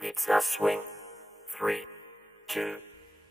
Ibiza swing. Three, two,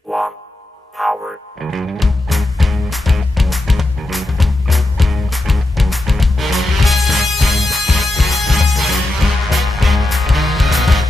one, power.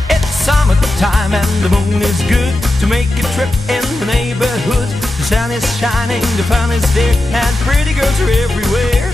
It's summertime and the moon is good to make a trip in the neighborhood. The sun is shining, the fun is there, and pretty girls are everywhere.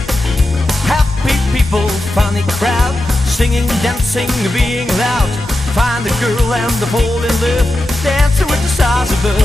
Happy people, funny crowd, singing, dancing, being loud. Find the girl and the fall in love, dancing with the stars above.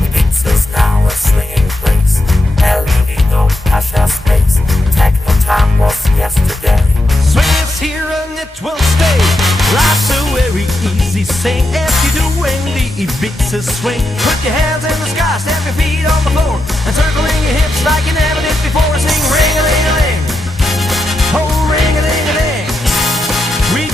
Ibiza's now a swinging place. El Nido, Pacha space. Techno time was yesterday. Swing is here and it will stay. Life's so very easy, sing if you're doing the Ibiza swing. Put your hands in the sky, stamp your feet on the floor, and circling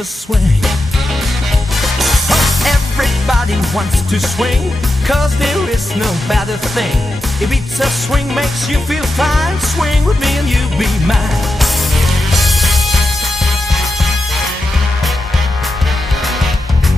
Ibiza swing. Oh, everybody wants to swing, cause there is no better thing. If it's a swing makes you feel fine. Swing with me and you'll be mine.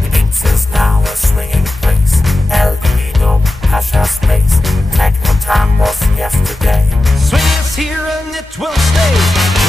Ibiza's now a swinging place. El Nido, Pacha space. Techno time was yesterday. Swing is here and it will stay.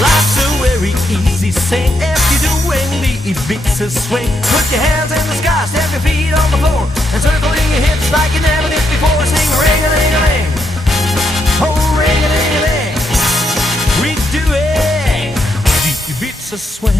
Life's so very easy, sing if you're doing the Ibiza swing. Put your hands in the sky, stamp your feet on the floor, and circling your hips like you never did before. Sing ring a ling a ling, oh ring a ling a ling. We do it, the Ibiza swing.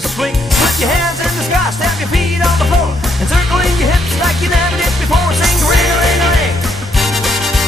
Swing. Put your hands in the sky, stamp your feet on the floor, and circling your hips like you never did before. Sing ring a ling a ling,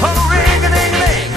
oh ring a ling a ling.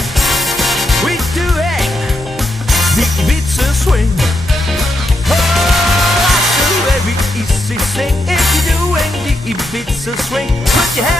We do it, the Ibiza swing. Oh, it's so very easy, sing if you're doing the Ibiza swing. Put your hands